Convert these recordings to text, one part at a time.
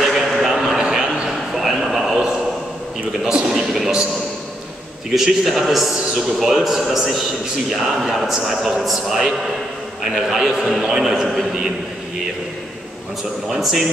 verehrten Damen, meine Herren, vor allem aber auch liebe Genossinnen, liebe Genossen. Die Geschichte hat es so gewollt, dass sich in diesem Jahr, im Jahre 2002, eine Reihe von neuner Jubiläen jähren. 1919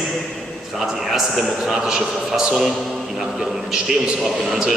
trat die erste demokratische Verfassung, die nach ihrem Entstehungsort benannte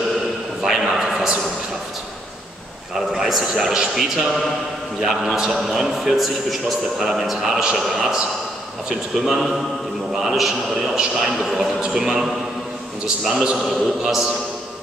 Weimarer Verfassung in Kraft. Gerade 30 Jahre später, im Jahre 1949, beschloss der Parlamentarische Rat auf den Trümmern, den moralischen, aber den auch steingewordenen Trümmern unseres Landes und Europas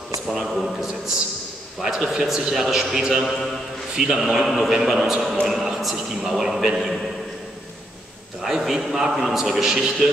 das Bonner Grundgesetz. Weitere 40 Jahre später fiel am 9. November 1989 die Mauer in Berlin. Drei Wegmarken in unserer Geschichte,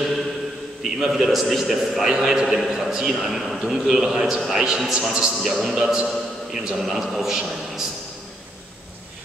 die immer wieder das Licht der Freiheit, der Demokratie in einem an Dunkelheit reichen 20. Jahrhundert in unserem Land aufscheinen ließen.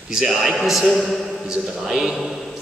Diese Ereignisse, diese drei,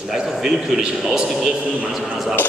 vielleicht auch willkürlich herausgegriffen, manche sagen,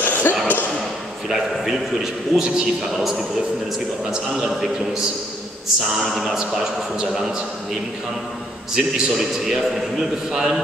vielleicht auch willkürlich positiv herausgegriffen, denn es gibt auch ganz andere Entwicklungszahlen, die man als Beispiel für unser Land nehmen kann, sind nicht solitär vom Himmel gefallen,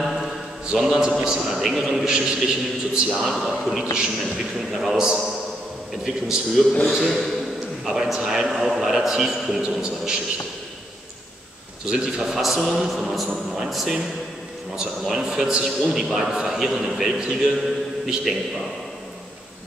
sondern sind aus einer längeren geschichtlichen, sozialen oder politischen Entwicklung heraus Entwicklungshöhepunkte, aber in Teilen auch leider Tiefpunkte unserer Geschichte. So sind die Verfassungen von 1919 und 1949 ohne die beiden verheerenden Weltkriege nicht denkbar.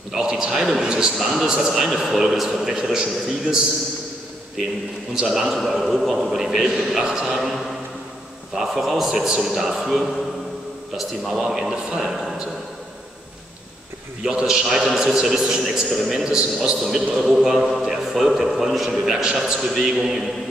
Und auch die Teilung unseres Landes als eine Folge des verbrecherischen Krieges, den unser Land über Europa und über die Welt gebracht haben, war Voraussetzung dafür, dass die Mauer am Ende fallen konnte wie auch das Scheitern des sozialistischen Experimentes in Ost- und Mitteleuropa, der Erfolg der polnischen Gewerkschaftsbewegung in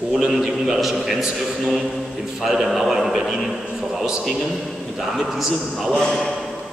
Polen, die ungarische Grenzöffnung im Fall der Mauer in Berlin vorausgingen und damit diese Mauer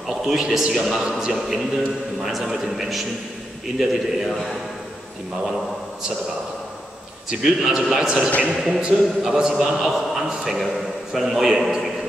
auch durchlässiger machten, sie am Ende gemeinsam mit den Menschen in der DDR die Mauern zerbrachen. Sie bilden also gleichzeitig Endpunkte, aber sie waren auch Anfänge für eine neue Entwicklung.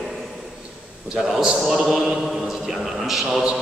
Und Herausforderungen, wenn man sich die einmal anschaut,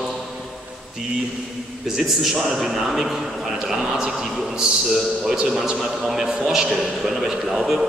die besitzen schon eine Dynamik, eine Dramatik, die wir uns äh, heute manchmal kaum mehr vorstellen können. Aber ich glaube,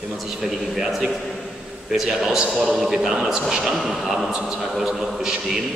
wenn man sich vergegenwärtigt, welche Herausforderungen wir damals verstanden haben und zum Teil heute noch bestehen,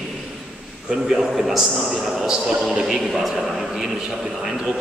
können wir auch gelassen an die Herausforderungen der Gegenwart herangehen. Ich habe den Eindruck,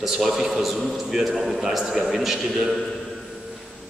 dass häufig versucht wird, auch mit geistiger Windstille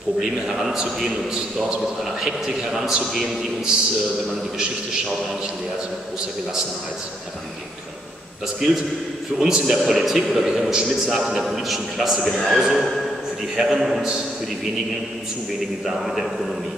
Probleme heranzugehen und dort mit einer Hektik heranzugehen, die uns, äh, wenn man die Geschichte schaut, eigentlich lehrt, mit großer Gelassenheit herangehen können. Das gilt für uns in der Politik oder wie Helmut Schmidt sagt, in der politischen Klasse genauso, für die Herren und für die wenigen, zu wenigen Damen der Ökonomie.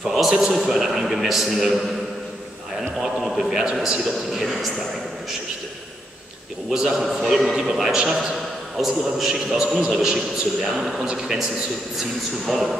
Voraussetzung für eine angemessene Einordnung und Bewertung ist jedoch die Kenntnis der eigenen Geschichte. Ihre Ursachen, Folgen und die Bereitschaft, aus ihrer Geschichte, aus unserer Geschichte zu lernen und Konsequenzen zu ziehen zu wollen.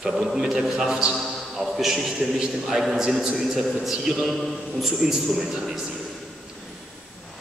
Verbunden mit der Kraft, auch Geschichte nicht im eigenen Sinne zu interpretieren und zu instrumentalisieren.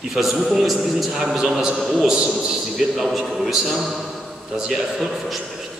Die Versuchung ist in diesen Tagen besonders groß und sie wird, glaube ich, größer, da sie ja Erfolg verspricht.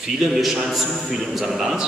Viele, mir scheint zu viele in unserem Land,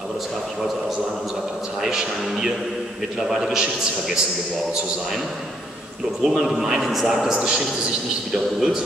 aber das darf ich heute auch sagen, unserer Partei scheinen mir mittlerweile geschichtsvergessen geworden zu sein und obwohl man gemeinhin sagt, dass Geschichte sich nicht wiederholt,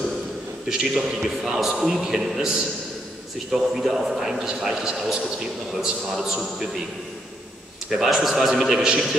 besteht doch die Gefahr aus Unkenntnis, sich doch wieder auf eigentlich reichlich ausgetretene Holzpfade zu bewegen. Wer beispielsweise mit der Geschichte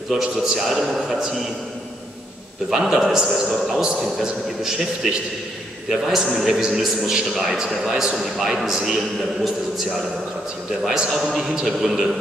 der deutschen Sozialdemokratie bewandert ist, wer sich dort auskennt, wer sich mit ihr beschäftigt, der weiß um den Revisionismusstreit, der weiß um die beiden Seelen der Brust der Sozialdemokratie und der weiß auch um die Hintergründe,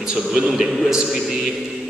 die zur Gründung der USPD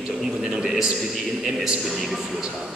SPD in MSPD geführt haben.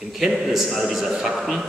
In Kenntnis all dieser Fakten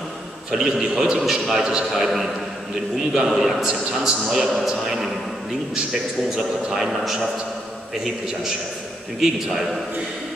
verlieren die heutigen Streitigkeiten um den Umgang oder die Akzeptanz neuer Parteien im linken Spektrum unserer Parteienlandschaft erheblich an Schärfe. Im Gegenteil,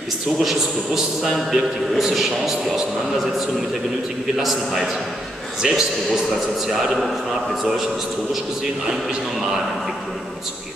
historisches Bewusstsein birgt die große Chance, die Auseinandersetzung mit der genötigen Gelassenheit, selbstbewusst als Sozialdemokrat mit solchen historisch gesehen eigentlich normalen Entwicklungen umzugehen.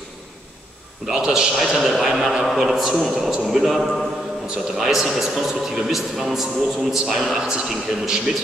Und auch das Scheitern der Weimarer Koalition unter Otto Müller 1930, das konstruktive Misstrauensvotum 82 gegen Helmut Schmidt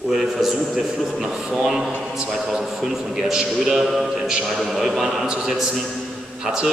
oder der Versuch der Flucht nach vorn 2005 von Gerd Schröder mit der Entscheidung Neuwahlen anzusetzen, hatte,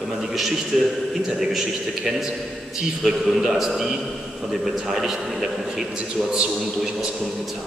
wenn man die Geschichte hinter der Geschichte kennt, tiefere Gründe als die von den Beteiligten in der konkreten Situation durchaus kundgetan.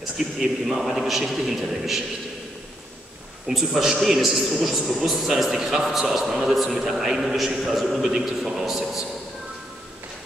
Es gibt eben immer auch eine Geschichte hinter der Geschichte. Um zu verstehen, ist historisches Bewusstsein, ist die Kraft zur Auseinandersetzung mit der eigenen Geschichte also unbedingte Voraussetzung.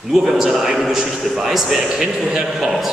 Nur wer um seine eigene Geschichte weiß, wer erkennt, woher er kommt,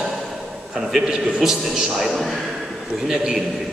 kann wirklich bewusst entscheiden, wohin er gehen will.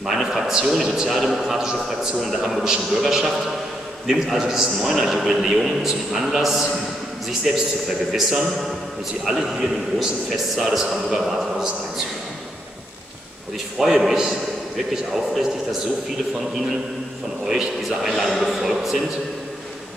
Meine Fraktion, die sozialdemokratische Fraktion der hamburgischen Bürgerschaft, nimmt also dieses Neuner-Jubiläum zum Anlass, sich selbst zu vergewissern und Sie alle hier in den großen Festsaal des Hamburger Rathauses einzuladen. Und ich freue mich wirklich aufrichtig, dass so viele von Ihnen, von euch dieser Einladung gefolgt sind.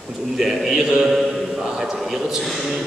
Und um der Ehre, die Wahrheit der Ehre zu tun,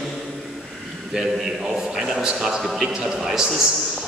wer die auf Einladungskarte geblickt hat, weiß es,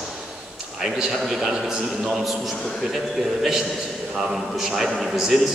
eigentlich hatten wir gar nicht mit diesem enormen Zuspruch gerechnet. Wir haben bescheiden, wie wir sind,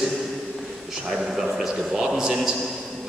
bescheiden, wie wir vielleicht geworden sind,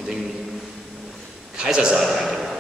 in den Kaisersaal eingeladen.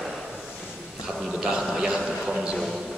Hatten gedacht, naja, da kommen so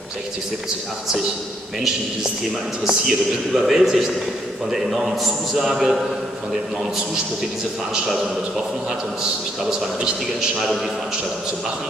60, 70, 80 Menschen, die dieses Thema interessiert. Und sind überwältigt von der enormen Zusage, von dem enormen Zuspruch, den diese Veranstaltung betroffen hat. Und ich glaube, es war eine richtige Entscheidung, die Veranstaltung zu machen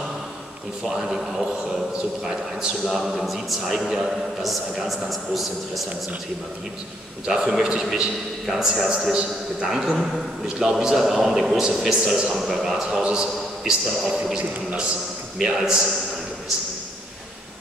und vor allen Dingen auch äh, so breit einzuladen, denn Sie zeigen ja, dass es ein ganz, ganz großes Interesse an diesem Thema gibt. Und dafür möchte ich mich ganz herzlich bedanken. Und ich glaube, dieser Raum, der große Festsaal des Hamburger Rathauses, ist dann auch für diesen Anlass mehr als.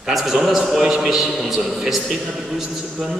Ganz besonders freue ich mich, unseren Festredner begrüßen zu können.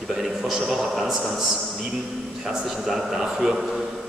Lieber Henning Foscherauch, ganz, ganz lieben und herzlichen Dank dafür,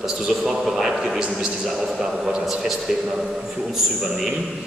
dass du sofort bereit gewesen bist, diese Aufgabe heute als Festredner für uns zu übernehmen.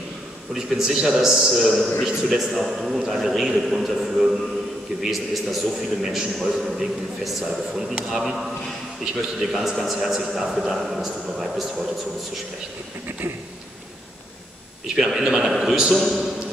Und ich bin sicher, dass äh, nicht zuletzt auch du und deine Rede Grund dafür gewesen ist, dass so viele Menschen heute den Weg in den Festsaal gefunden haben. Ich möchte dir ganz, ganz herzlich dafür danken, dass du bereit bist, heute zu uns zu sprechen. Ich bin am Ende meiner Begrüßung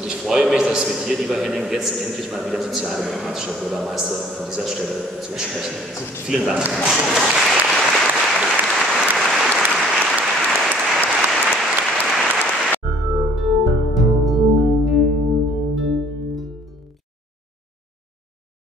und ich freue mich, dass mit dir, lieber Henning, jetzt endlich mal wieder sozialdemokratischer Bürgermeister von dieser Stelle zu sprechen. Vielen Dank.